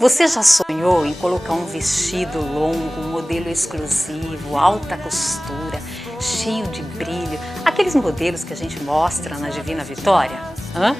Você já sonhou em colocar um vestido longo, modelo exclusivo, alta costura, cheio de brilho, aqueles modelos que a gente mostra na Divina Vitória? Hã?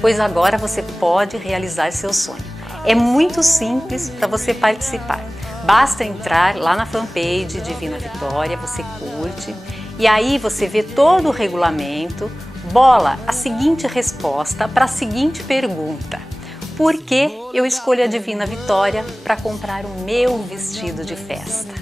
Pois agora você pode realizar seu sonho. É muito simples para você participar. Basta entrar lá na fanpage Divina Vitória, você curte e aí você vê todo o regulamento, bola a seguinte resposta para a seguinte pergunta por que eu escolho a Divina Vitória para comprar o meu vestido de festa.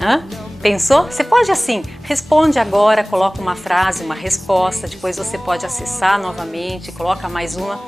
Hã? Pensou? Você pode assim, responde agora, coloca uma frase, uma resposta, depois você pode acessar novamente, coloca mais uma.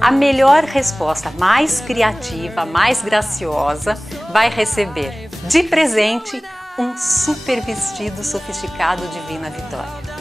A melhor resposta, mais criativa, mais graciosa, vai receber de presente um super vestido sofisticado Divina Vitória.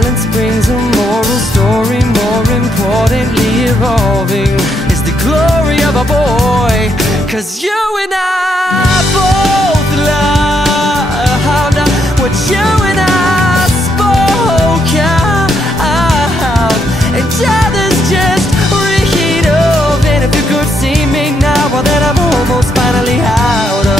Silence brings a moral story More importantly evolving Is the glory of a boy. Cause you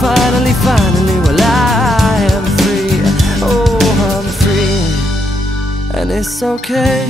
Finally, finally, well, I am free. Oh, I'm free. And it's okay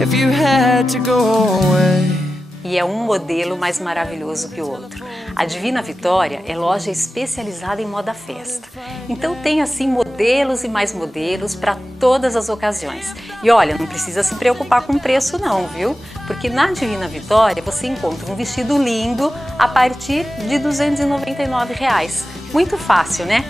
if you had to go away. E é um modelo mais maravilhoso que o outro. A Divina Vitória é loja especializada em moda festa. Então tem assim modelos e mais modelos para todas as ocasiões. E olha, não precisa se preocupar com o preço não, viu? Porque na Divina Vitória você encontra um vestido lindo a partir de 299 reais. Muito fácil, né?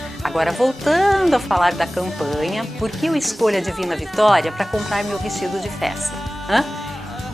Agora, voltando a falar da campanha, por que eu escolho a Divina Vitória para comprar meu vestido de festa? Hã?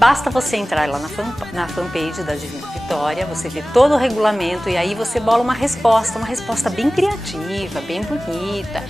Basta você entrar lá na, fan, na fanpage da Divina Vitória, você vê todo o regulamento e aí você bola uma resposta, uma resposta bem criativa, bem bonita,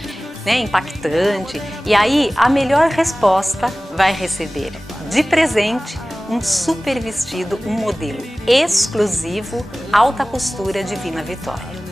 né, impactante. E aí a melhor resposta vai receber de presente um super vestido, um modelo exclusivo, alta costura Divina Vitória.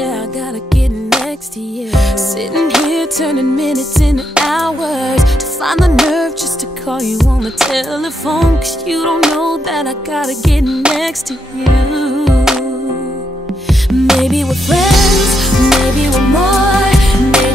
Yeah, I gotta get next to you Sitting here turning minutes into hours To find the nerve just to call you on the telephone Cause you don't know that I gotta get next to you. Maybe we're friends, maybe we're more Maybe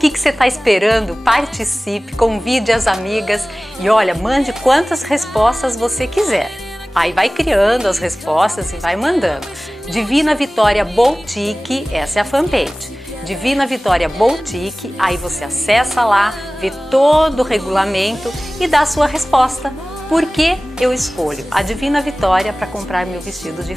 que, que você está esperando? Participe, convide as amigas e olha, mande quantas respostas você quiser. Aí vai criando as respostas e vai mandando. Divina Vitória Boutique, essa é a fanpage. Divina Vitória Boutique, aí você acessa lá, vê todo o regulamento e dá a sua resposta. Por que eu escolho a Divina Vitória para comprar meu vestido de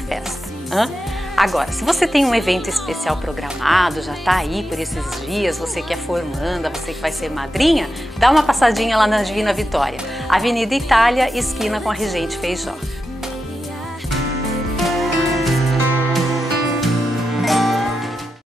festa? Hã? Agora, se você tem um evento especial programado, já está aí por esses dias, você que é formanda, você que vai ser madrinha, dá uma passadinha lá na Divina Vitória, Avenida Itália, esquina com a Regente Feijó.